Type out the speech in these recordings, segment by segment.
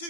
two,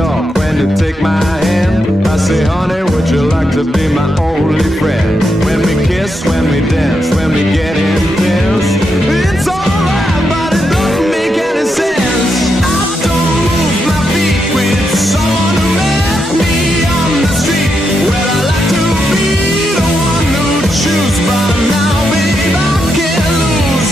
talk.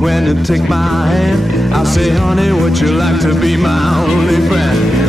when you take my hand. I say, honey, would you like to be my only friend?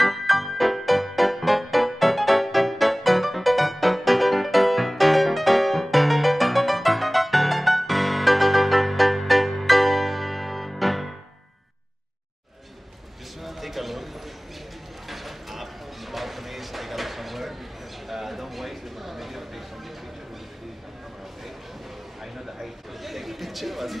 Take a picture,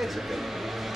it's okay.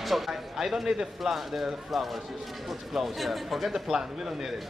So I, I don't need the, fla- the flowers, just put closer. Forget the plant, we don't need it.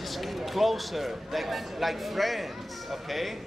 Just closer, like like friends, okay?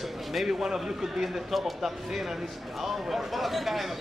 So maybe one of you could be in the top of that thing and it's oh we're fuck kind of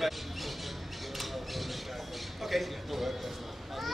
Okay.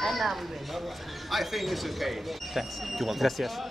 And now we will. I think it's okay. Thanks. You want? Gracias. Go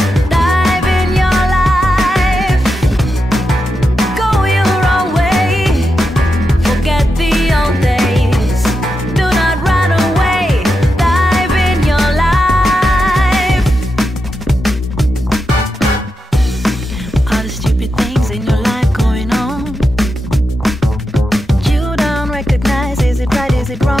it wrong?